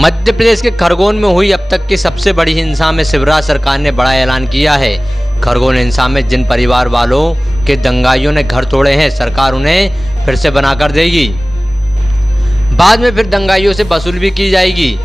मध्य प्रदेश के खरगोन में हुई अब तक की सबसे बड़ी हिंसा में शिवराज सरकार ने बड़ा ऐलान किया है। खरगोन हिंसा में जिन परिवार वालों के दंगाइयों ने घर तोड़े हैं, सरकार उन्हें फिर से बनाकर देगी। बाद में फिर दंगाइयों से वसूल भी की जाएगी।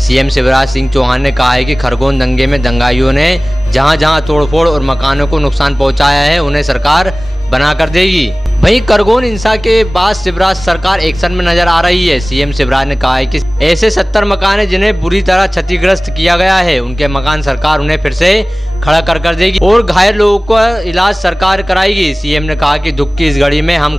सीएम शिवराज सिंह चौहान ने कहा है कि खरगोन दंगे में दंगाइयों ने जहाँ जहाँ तोड़फोड़ और मकानों को नुकसान पहुँचाया है, उन्हें सरकार बना कर देगी। वहीं करगोन हिंसा के बाद शिवराज सरकार एक्शन में नज़र आ रही है। सीएम शिवराज ने कहा है कि ऐसे सत्तर मकान है जिन्हें बुरी तरह क्षतिग्रस्त किया गया है। उनके मकान सरकार उन्हें फिर से खड़ा कर कर देगी और घायल लोगों का इलाज सरकार कराएगी। सीएम ने कहा कि दुख की इस घड़ी में हम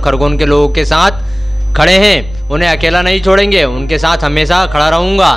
खरगोन के लोगों के साथ खड़े हैं। उन्हें अकेला नहीं छोड़ेंगे। उनके साथ हमेशा खड़ा रहूँगा।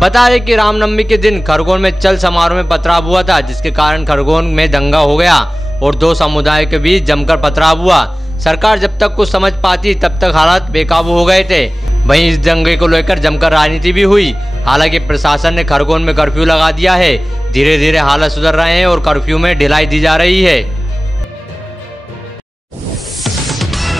बता रहे कि रामनवमी के दिन खरगोन में चल समारोह में पथराव हुआ था, जिसके कारण खरगोन में दंगा हो गया। और दो समुदाय के बीच जमकर पथराव हुआ। सरकार जब तक कुछ समझ पाती, तब तक हालात बेकाबू हो गए थे। वहीं इस दंगे को लेकर जमकर राजनीति भी हुई। हालाँकि प्रशासन ने खरगोन में कर्फ्यू लगा दिया है। धीरे धीरे हालात सुधर रहे हैं और कर्फ्यू में ढिलाई दी जा रही है।